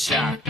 shot,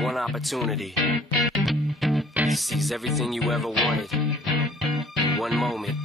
one opportunity to seize everything you ever wanted. One moment.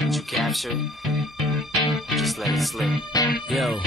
Did you capture it? Just let it slip. Yo.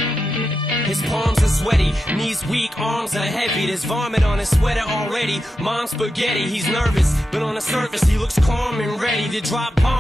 His palms are sweaty, knees weak, arms are heavy. There's vomit on his sweater already. Mom's spaghetti, he's nervous, but on the surface he looks calm and ready to drop bombs.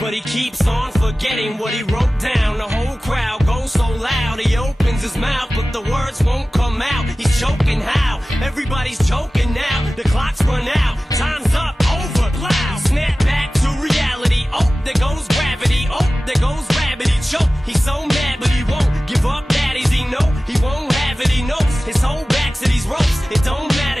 But he keeps on forgetting what he wrote down. The whole crowd goes so loud, he opens his mouth, but the words won't come out. He's choking how? Everybody's choking now. The clock's run out, time's up, over, plow. Snap back to reality. Oh, there goes gravity. Oh, there goes. He choke. He's so mad, but he won't give up. Daddies, he know he won't have it. He knows his whole back to these ropes. It don't matter.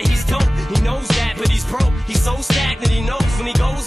He's dope. He knows that, but he's broke. He's so stagnant. He knows when he goes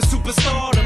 but superstardom's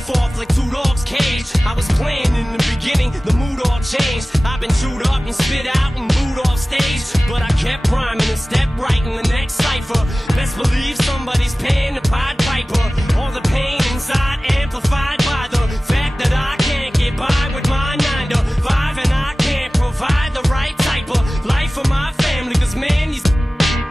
goof off like two dogs cage. I was playing in the beginning, the mood all changed. I've been chewed up and spit out and booed off stage. But I kept priming and stepped right in the next cipher. Best believe somebody's paying the pot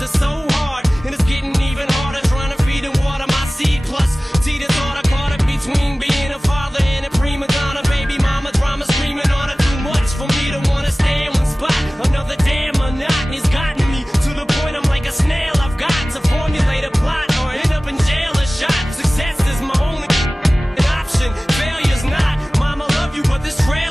words so